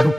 Benim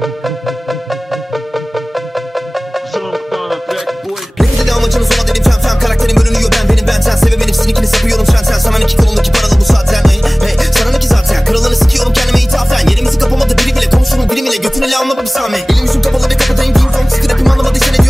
amacınız ona dedim fem fem Karakterim görünüyor ben benim ben sen Sebebin hepsini ikini sapıyorum sen sen Sanan iki kolumdaki paralı bu zaten hey, hey. Sanan iki zaten kralını sikiyorum kendime ithafen Yerimizi kapamadı biri bile komşunun birimiyle Götünü le anlamadım Sami Elim yüzüm kapalı ve kapatayım ping pong Sıkı rapim anlamadı seni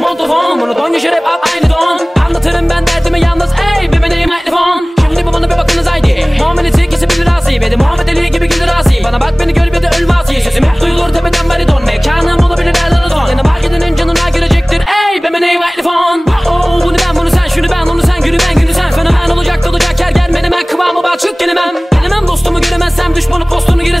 bilemez montofon Bunu don yaşar hep up aynı don. Anlatırım ben derdimi yalnız ey Bir benim mikrofon Şimdi bu bana bir bakınız haydi. Muamelesi ikisi bilir asi de Muhammed Ali gibi güldür asi. Bana bak beni gör bir de ölme asi. Sesim hep duyulur tepeden baridon Mekanım olabilir her don. Yanıma gidenin canına girecektir ey Bir benim mikrofon Oh bunu ben bunu sen şunu ben onu sen günü ben günü sen. Fenomen olacak dolacak yer gelmedim ben kıvamı bak çık gelemem. Gelemem dostumu göremezsem düşmanı postunu geri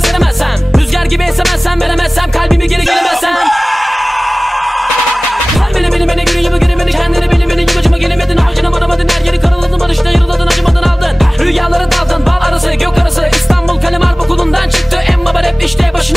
seremezsem Rüzgar gibi esemezsem veremezsem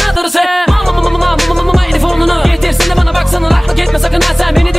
Dadadır Mama mama mama mama mama mama elif onunu Getirsin de bana baksana Laklık etme sakın ha sen beni